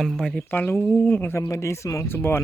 สำบายดีปาลุงสำบายดีสมองสบอน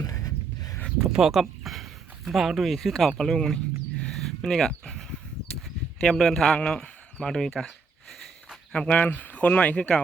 พอๆกับบ่าวดุยคือเก่าปาลุงนี่วันนี้กะเตรียมเดินทางเนาะบ่าวดุยกะทำงานคนใหม่คือเก่า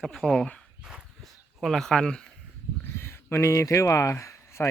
กับพอคนละคันวันนี้ถือว่าใส่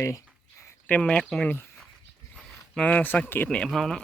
เต็มแม็กมันนี่มาสังเกตเหนียมเฮาเนาะ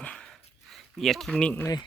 เหยียดคลินิกเลย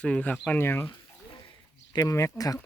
ซื้อคักปันยัง เต็มแม็กคัก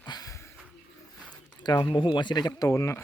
ก็บ่ฮู้ว่าสิได้จักโตนเนาะ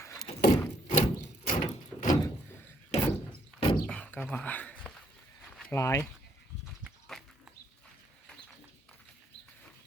ก็ว่าหลาย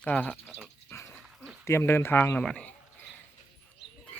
ก็เตรียมเดินทางนะบัดนี้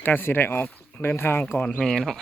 ก็สิได้ออกเดินทางก่อนแม่เนาะ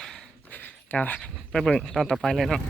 ก็ไปเบิ่งตอนต่อไปเลยเนาะ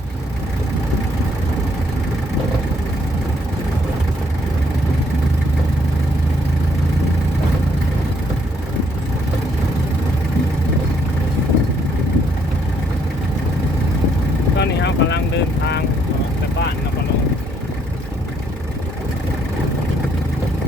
ตอนนี้เรากำลังเดินทางออกจากบ้านนครนายก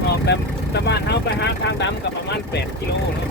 ออกแต่แต่บ้านเราไปหาทางดำกับประมาณ8กิโลเนาะ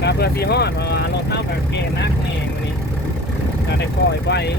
กาเพื่อสีฮอดเพราะว่ารถเท่ากับเกนักนี่วันนี้ก็ ได้ปล่อยไป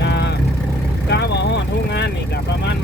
กากาบอกฮอดทุ่งงานนี่กับประมาณ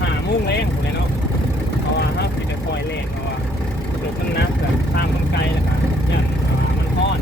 หาโมุ่งแรงผมเลยเนาะเพราะว่าเราสิได้ปล่อยแรงเพราะว่ารถมันหนักแบบทางมันไกลแล้วก็ยันอ่ามันฮ้อน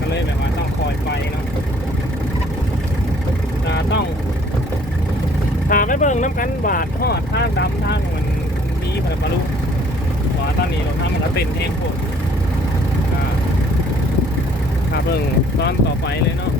ก็เลยแบบว่าต้องคอยไปเนาะอ่าต้องถามไปเบิ่งน้ำกันบาดทอดทางดำทางมันดีพอปะลุเพราะว่าตอนนี้เราทำมันก็เต้นแห้งโคตรอ่าถ้าเบิ่งตอนต่อไปเลยเนาะ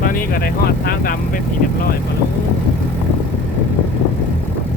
ตอ นี้ก็ได้หอดทางดำเป็นที่เรียบร้อยพอลุ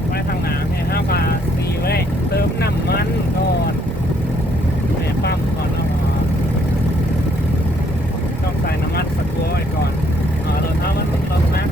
ไปทางหนาเนี่ยห้าบาทสี่ไว้เติมน้ำมันก่อนแม่ปั๊มก่อนเอาต้องใส่น้ำมันสักตัวไว้ก่อนเออเราถ้ามันมันลงนะ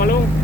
Palong.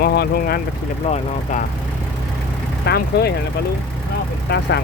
มาฮอนโรงงานไปทีเรียบร้อยเนาะกะตามเคยเห็นแล้วปะลุงข้าวเป็นตาสั่ง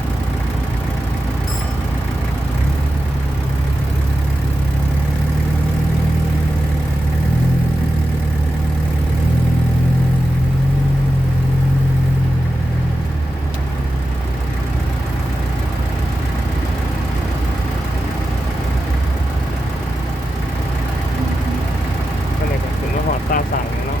ก็เลยถึงมาหอดตาสั่งเนาะ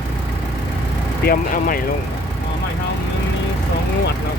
เตรียมเอาใหม่ลงเอาใหม่เท่ามันมีสองงวดเนาะ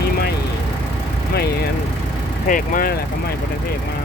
มีใหม่ใหม่แทกมาแหละก็ใหม่ประเทศมา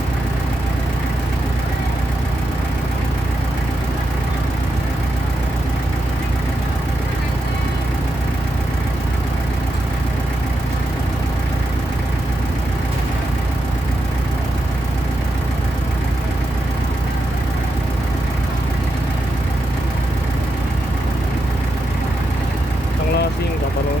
ต้องรอซิ่งกับปลาโลง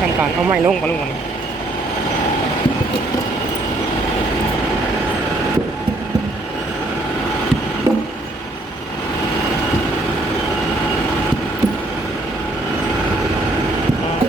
ทำการ เอาไม้ลงปลาลงก่อนอ่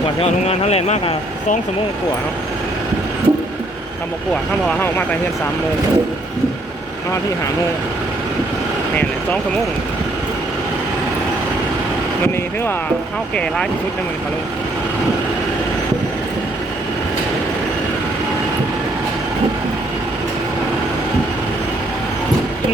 กว่าจะเอาโรงงานทันแลนมากอะสองชั่วโมงกว่าเนาะทำบกว่าข้ามพอเข้ามาแต่เฮือนสามโมงนอนที่หาโมงแน่นเลยสองชั่วโมงมันนี้ถือว่าเข้าแก่ร้ายที่สุดในเมืองปาลุง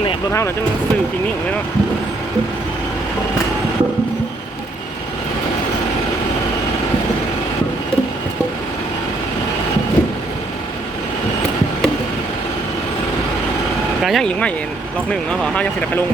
แหนบตัวเท่าหน่อยจะสื่อจริงนี่เลยเนาะการย่างอีกไม่ล็อกหนึ่งเนาะขอห้ายังเสิได้ไปลง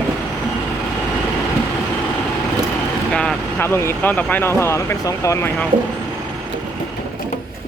ก็ถ้าเบิ่งอีกตอนต่อไปเนาะพราะว่ามันเป็นสองตอนใหม่เฮา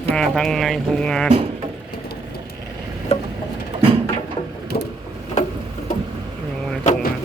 มาทางในโรงงานยังว่าในโรงงาน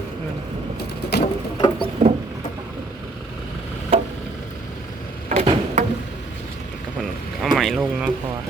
ก็เพิ่นเอาใหม่ลงเนาะเพราะว่า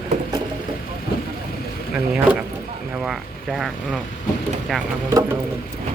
อั นนี้ครับแบบแบบว่าจ้างเนาะจ้างมาเพิ่นลง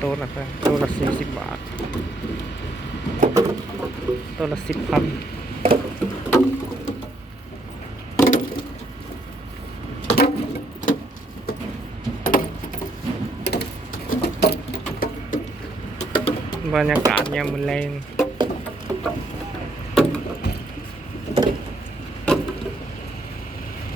โต๊ะละเท่าโต๊ะละสี่สิบบาทตัวละสิบพันบรรยากาศยามมือแรง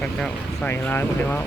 ก็จะใส่ลายหมดแล้ว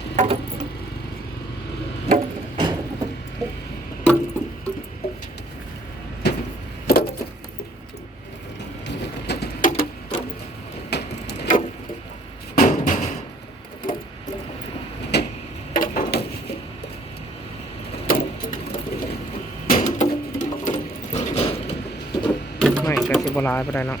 ไม่ก ระสิบลายไปได้เนาะ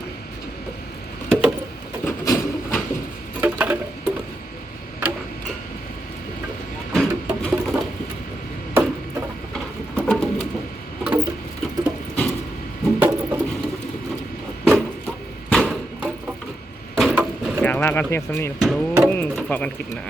อยากลากันเพียงสำนีนะลุงพอกันคลิปหนะ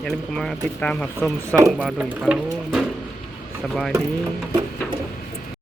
อย่าลืมเข้ามาติดตามหับส้มส่องบาดุยปลาลุงสบายดี